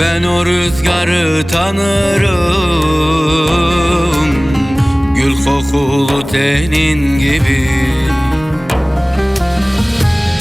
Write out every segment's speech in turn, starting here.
ben o rüzgarı tanırım. Gül kokulu tenin gibi.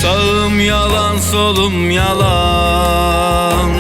Sağım yalan solum yalan.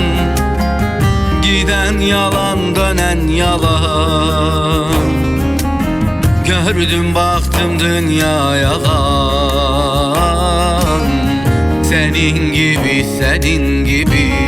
Giden yalan dönen yalan. Gördüm baktım dünya yalan Senin gibi senin gibi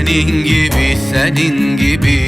Senin gibi senin gibi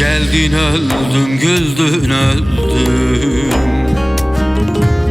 Geldin öldüm güldün öldüm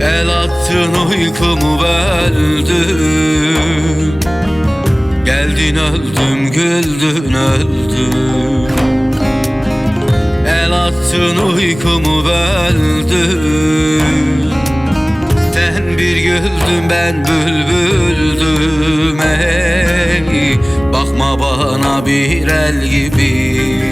El attın uykumu böldün. Geldin öldüm güldün öldüm El attın uykumu böldün. Sen bir güldün ben bülbüldüm. Ey Bakma bana bir el gibi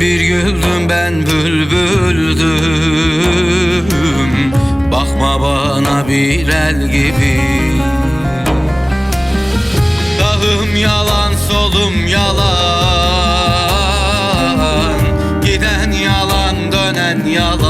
bir güldün ben bülbüldüm. Bakma bana bir el gibi. Sağım yalan solum yalan. Giden yalan dönen yalan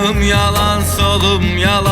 Sağım yalan solum yalan.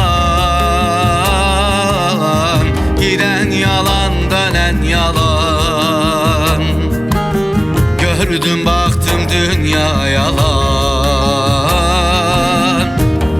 Giden yalan dönen yalan. Gördüm baktım dünya yalan.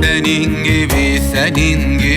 Senin gibi senin gibi